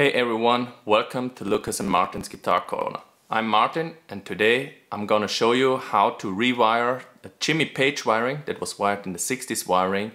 Hey everyone, welcome to Lucas and Martin's Guitar Corner. I'm Martin and today I'm gonna show you how to rewire a Jimmy Page wiring that was wired in the 60s wiring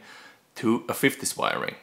to a 50s wiring.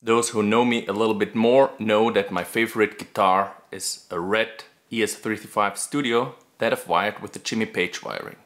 Those who know me a little bit more know that my favorite guitar is a red ES335 Studio that I've wired with the Jimmy Page wiring.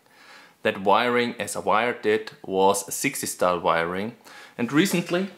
That wiring, as I wired it, was a 60 style wiring. And recently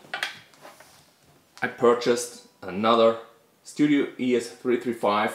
I purchased another Studio ES335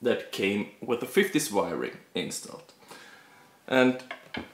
that came with the 50s wiring installed. And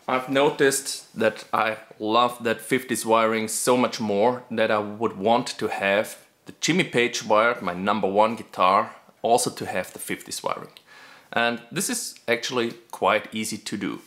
I've noticed that I love that 50s wiring so much more that I would want to have the Jimmy Page wired, my number one guitar, also to have the 50s wiring. And this is actually quite easy to do.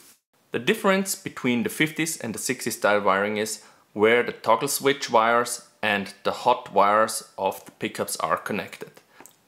The difference between the 50s and the 60s style wiring is where the toggle switch wires and the hot wires of the pickups are connected.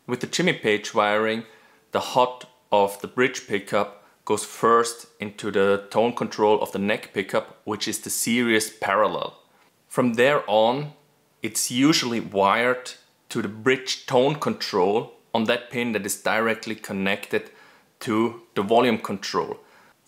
With the Jimmy Page wiring, the hot of the bridge pickup goes first into the tone control of the neck pickup, which is the series parallel. From there on, it's usually wired to the bridge tone control on that pin that is directly connected to the volume control.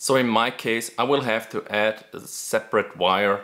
So in my case, I will have to add a separate wire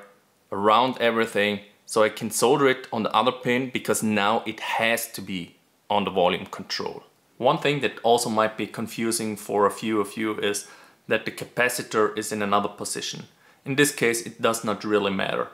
around everything so I can solder it on the other pin because now it has to be on the volume control. One thing that also might be confusing for a few of you is that the capacitor is in another position. In this case, it does not really matter.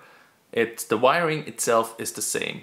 It's, the wiring itself is the same.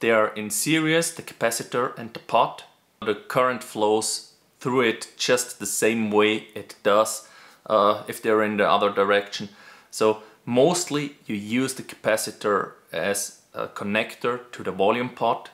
They are in series, the capacitor and the pot. The current flows through it just the same way it does uh, if they're in the other direction. So mostly you use the capacitor as a connector to the volume pot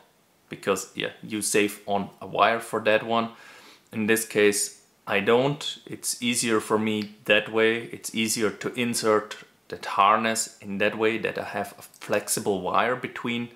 because yeah, you save on a wire for that one. In this case, I don't. It's easier for me that way. It's easier to insert that harness in that way that I have a flexible wire between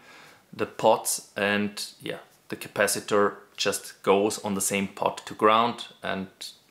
the pots and yeah, the capacitor just goes on the same pot to ground and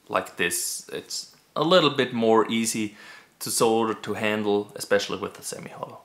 like this it's a little bit more easy to solder to handle, especially with the semi-hollow.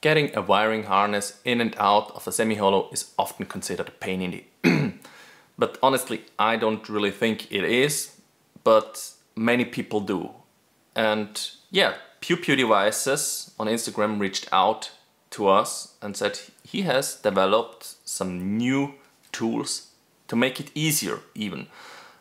Getting a wiring harness in and out of a semi-hollow is often considered a pain in the But honestly, I don't really think it is, but many people do. And yeah, Pew Pew Devices on Instagram reached out to us and said he has developed some new tools to make it easier even.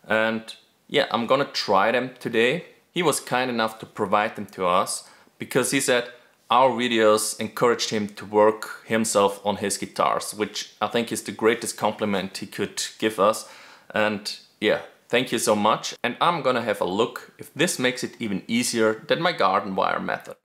And yeah, I'm gonna try them today. He was kind enough to provide them to us because he said our videos encouraged him to work himself on his guitars, which I think is the greatest compliment he could give us. And yeah, thank you so much. And I'm gonna have a look if this makes it even easier than my garden wire method.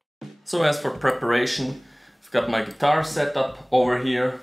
So as for preparation, I've got my guitar set up over here.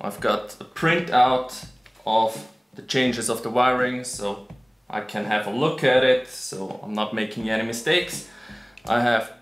I've got a printout of the changes of the wiring, so I can have a look at it so I'm not making any mistakes. I have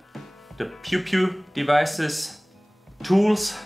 the Pew Pew devices tools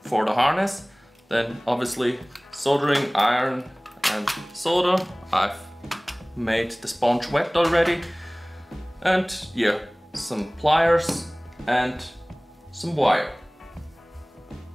for the harness. Then obviously soldering iron and solder. I've made the sponge wet already. And yeah, some pliers and some wire.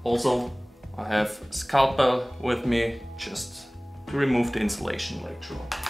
Also, I have scalpel with me just to remove the insulation later on.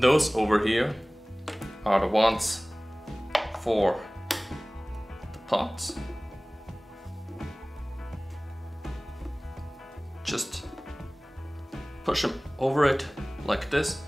Those over here are the ones for the pots. Just push them over it like this.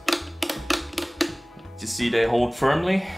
You see they hold firmly.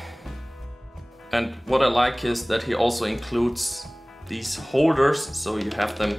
And what I like is that he also includes these holders so you have them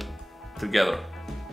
together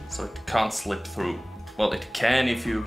so it can't slip through. Well, it can if you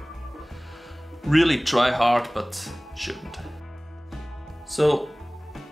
really try hard, but shouldn't. So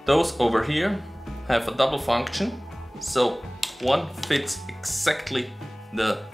those over here have a double function. So one fits exactly the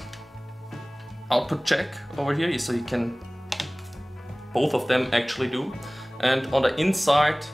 output jack over here, so you can both of them actually do. And on the inside,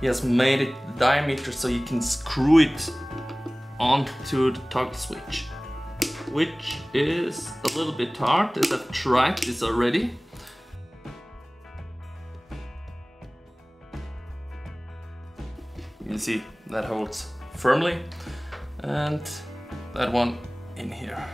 he has made it diameter so you can screw it onto the toggle switch, which is a little bit hard as I've tried this already you see that holds firmly. And that one in here.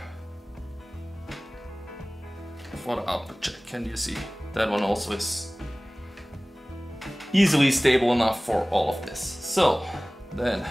For the output jack can you see that one also is easily stable enough for all of this. So then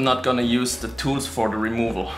I'm not gonna use the tools for the removal.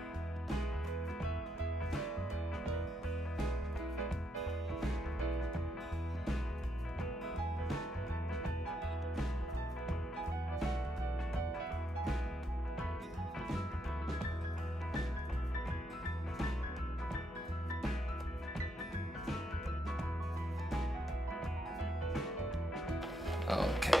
Okay,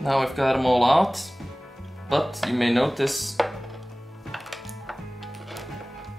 now I've got them all out, but you may notice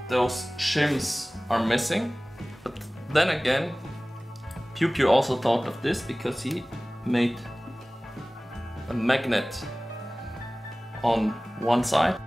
those shims are missing. But then again, Pew Pew also thought of this because he made a magnet on one side.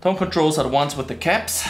Tone controls at once with the caps.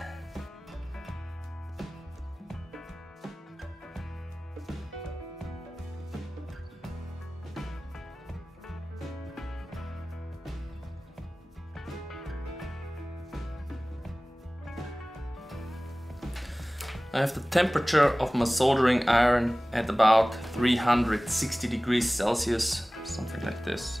Have the temperature of my soldering iron at about 360 degrees Celsius, something like this.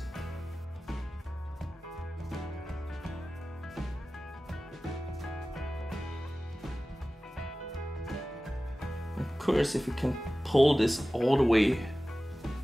Of course, if we can pull this all the way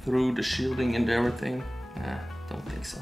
through the shielding and everything, don't think so.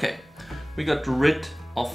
Okay, we got rid of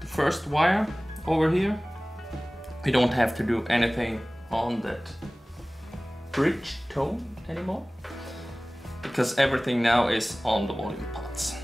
the first wire over here. We don't have to do anything on that bridge tone anymore because everything now is on the volume pots.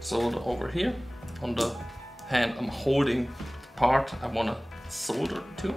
Solder over here on the hand I'm holding part I want to solder to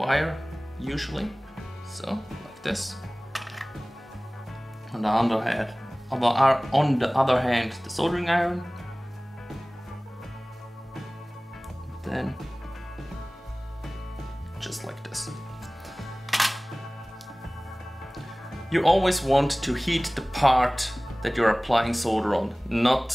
wire usually. So like this. On the other hand on the other hand the soldering iron. Then just like this. You always want to heat the part that you're applying solder on not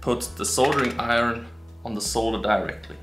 put the soldering iron on the solder directly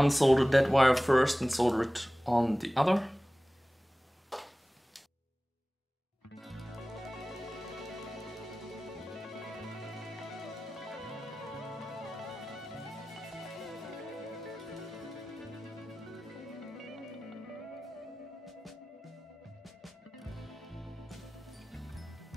unsolder that wire first and solder it on the other.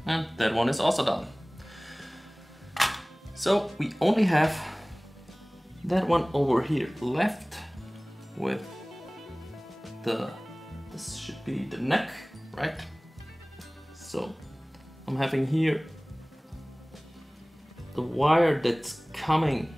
And that one is also done. So we only have that one over here left with the this should be the neck right? So I'm having here the wire that's coming.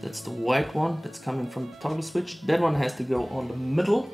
That's the white one that's coming from the toggle switch. That one has to go on the middle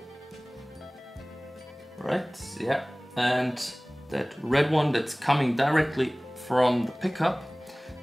right? Yeah and that red one that's coming directly from the pickup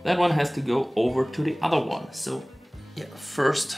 that one has to go over to the other one. So yeah first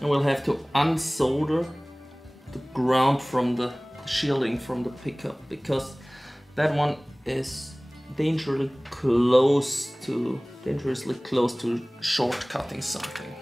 and we'll have to unsolder the ground from the shielding from the pickup because that one is dangerously close to dangerously close to shortcutting something.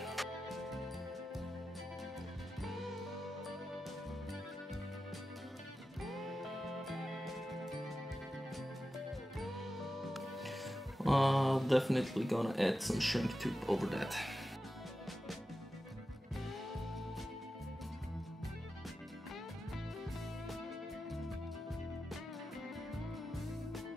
Uh, definitely gonna add some shrink tube over that.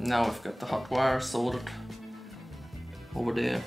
Now I've got the hot wire soldered over there.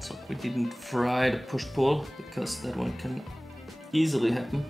So we didn't fry the push-pull because that one can easily happen.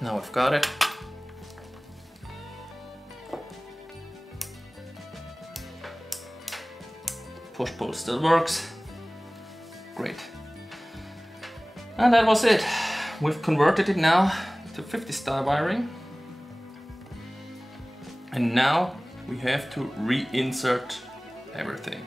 Now I've got it. Still works. Great. And that was it. We've converted it now to 50 star wiring. And now we have to reinsert everything.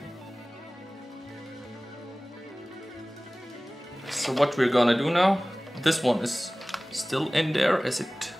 So what we're gonna do now, this one is still in there as it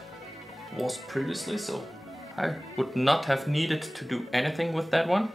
was previously, so I would not have needed to do anything with that one.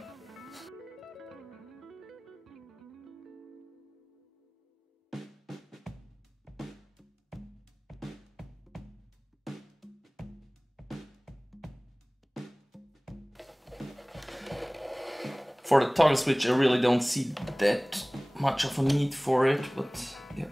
For the toggle switch I really don't see that much of a need for it, but yeah.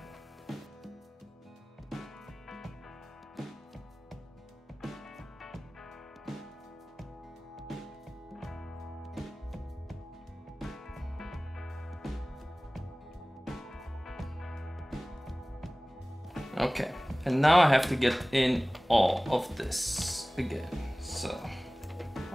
Okay, and now I have to get in all of this again. So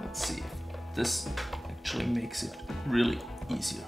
let's see if this actually makes it really easier.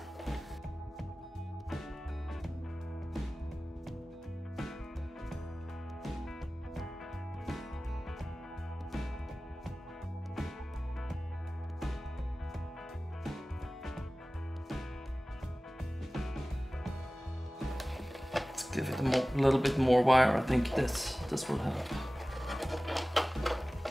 Let's give it a more, little bit more wire. I think this this will help.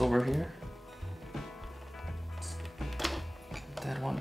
Over here. That one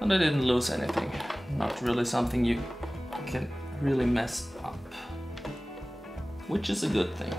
And I didn't lose anything. Not really something you can really mess up. Which is a good thing.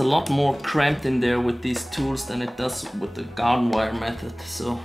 A lot more cramped in there with these tools than it does with the garden wire method so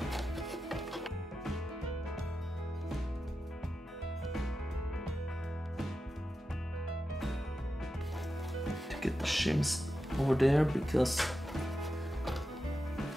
to get the shims over there because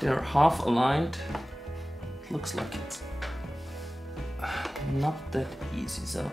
they're half aligned it looks like it's not that easy so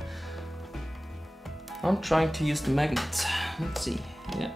I'm trying to use the magnets. Let's see. Yeah,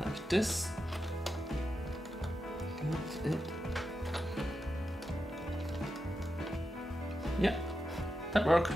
like this. That's it. Yeah, that worked.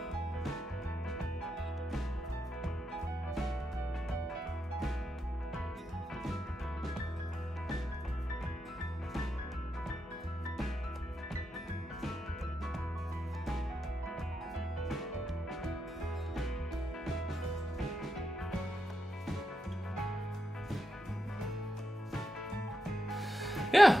Yeah,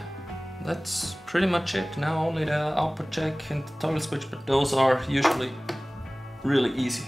that's pretty much it. Now only the output jack and the toggle switch, but those are usually really easy.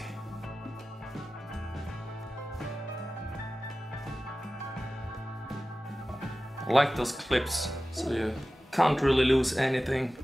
I like those clips, so you can't really lose anything.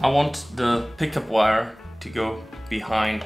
I want the pickup wire to go behind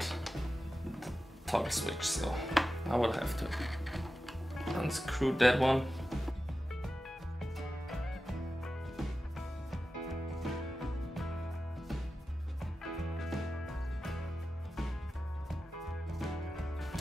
the toggle switch, so I will have to unscrew that one.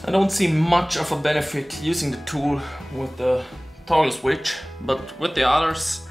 I don't see much of a benefit using the tool with the toggle switch, but with the others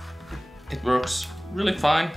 it works really fine.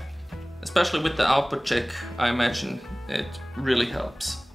Especially with the output jack I imagine it really helps.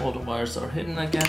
All the wires are hidden again.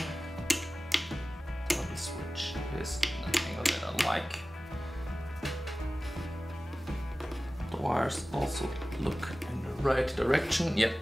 Wires also look in the right direction. Yep.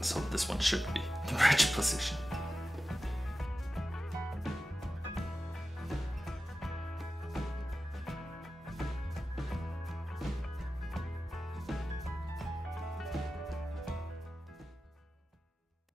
So this one should be in the right position.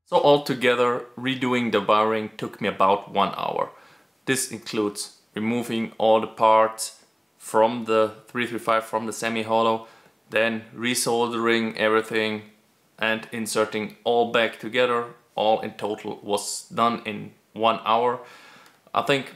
So altogether, redoing the wiring took me about one hour. This includes removing all the parts from the 335 from the semi-hollow, then resoldering everything and inserting all back together. All in total was done in one hour. I think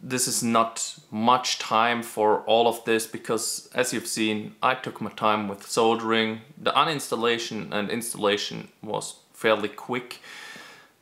this is not much time for all of this because as you've seen I took my time with soldering. The uninstallation and installation was fairly quick.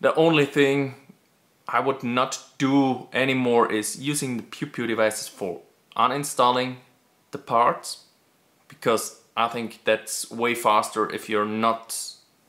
The only thing I would not do anymore is using the pew Pew devices for uninstalling the parts because I think that's way faster if you're not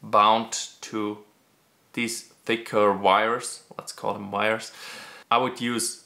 bound to these thicker wires, let's call them wires. I would use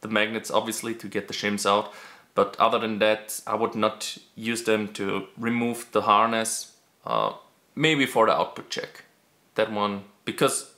the magnets obviously to get the shims out but other than that I would not use them to remove the harness uh, maybe for the output jack. that one because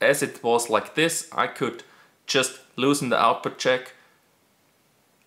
as it was like this I could just loosen the output jack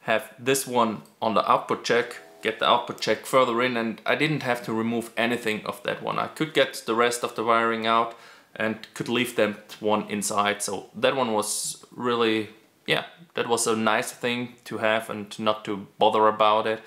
have this one on the output jack get the output jack further in and I didn't have to remove anything of that one. I could get the rest of the wiring out and could leave that one inside. So that one was really yeah that was a nice thing to have and not to bother about it.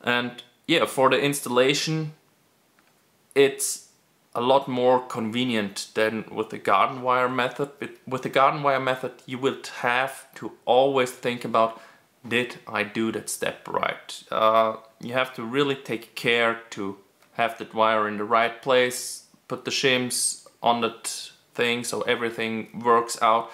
And yeah for the installation it's a lot more convenient than with the garden wire method. With the garden wire method, you will have to always think about, did I do that step right? Uh, you have to really take care to have that wire in the right place, put the shims on that thing so everything works out.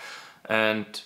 And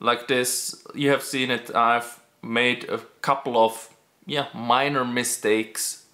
like this, you have seen it, I've made a couple of yeah minor mistakes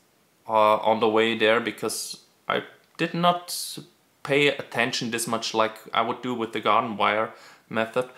uh, on the way there because I did not pay attention this much like I would do with the garden wire method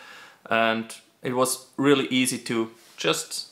and it was really easy to just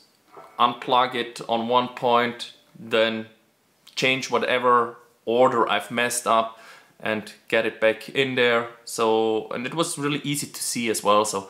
unplug it on one point then change whatever order I've messed up and get it back in there. So and it was really easy to see as well. So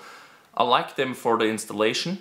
I like them for the installation.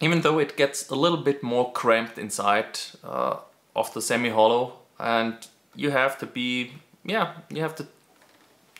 Even though it gets a little bit more cramped inside uh, of the semi-hollow and you have to be yeah, you have to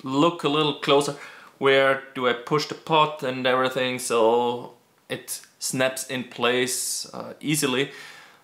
look a little closer. Where do I push the pot and everything so it snaps in place uh, easily.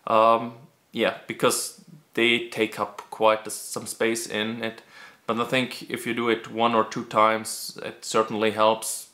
Um, yeah, because they take up quite some space in it. But I think if you do it one or two times, it certainly helps.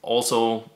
Also,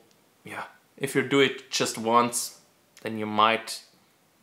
yeah, if you do it just once, then you might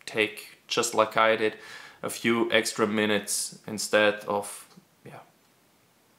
take, just like I did, a few extra minutes instead of,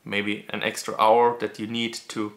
maybe an extra hour that you need to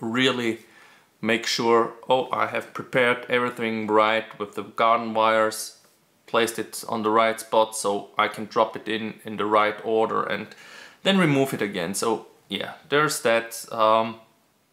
really make sure, oh, I have prepared everything right with the garden wires, placed it on the right spot so I can drop it in in the right order and then remove it again. So yeah, there's that. Um,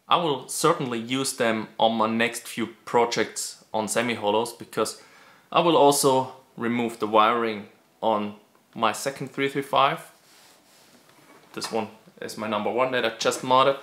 I will certainly use them on my next few projects on semi-hollows because I will also remove the wiring on my second 335. This one is my number one that I just modded.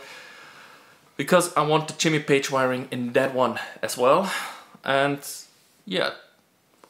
Because I want the Jimmy Page wiring in that one as well. And yeah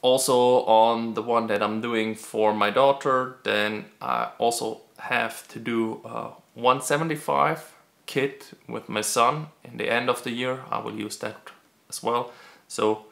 also on the one that I'm doing for my daughter then I also have to do a 175 kit with my son. In the end of the year I will use that as well. So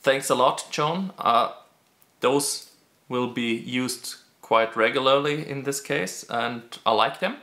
thanks a lot John. Uh, those will be used quite regularly in this case and I like them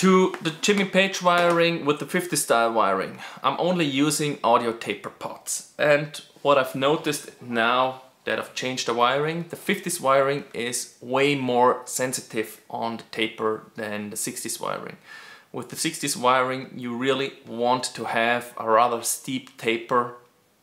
to the Jimmy Page wiring with the 50 style wiring, I'm only using audio taper pots. And what I've noticed now that I've changed the wiring, the 50s wiring is way more sensitive on the taper than the 60s wiring. With the 60s wiring, you really want to have a rather steep taper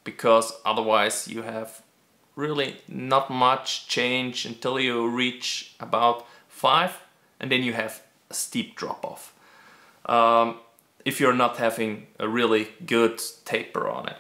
because otherwise you have really not much change until you reach about 5 and then you have steep drop off. Um, if you're not having a really good taper on it.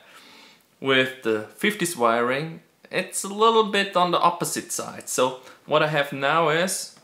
With the 50s wiring, it's a little bit on the opposite side. So what I have now is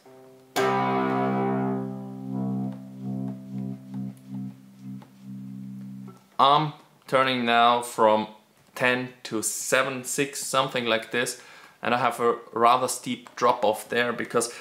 I'm turning now from 10 to 7, 6, something like this. And I have a rather steep drop off there because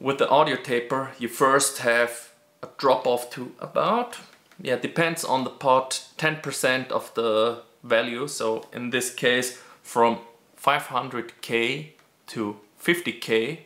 with the audio taper you first have a drop off to about, yeah, depends on the pot, 10% of the value. So in this case, from 500k to 50k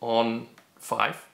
on 5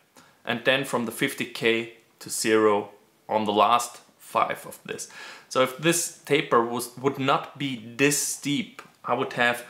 and then from the 50k to 0 on the last 5 of this. So if this taper was would not be this steep, I would have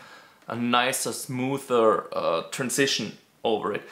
a nicer, smoother uh, transition over it.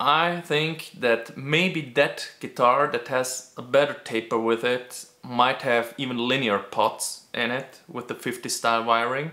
I think that maybe that guitar that has a better taper with it might have even linear pots in it with the 50 style wiring.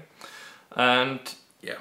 And yeah.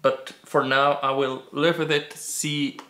But for now I will live with it see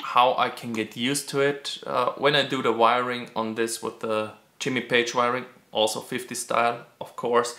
how I can get used to it. Uh, when I do the wiring on this with the Jimmy Page wiring also 50 style of course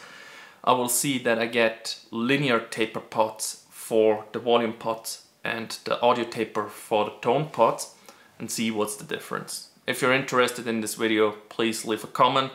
I will see that I get linear taper pots for the volume pots and the audio taper for the tone pots and see what's the difference. If you're interested in this video, please leave a comment.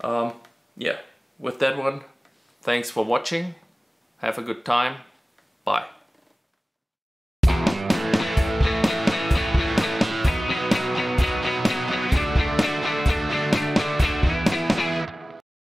Um, yeah, with that one, thanks for watching. Have a good time. Bye.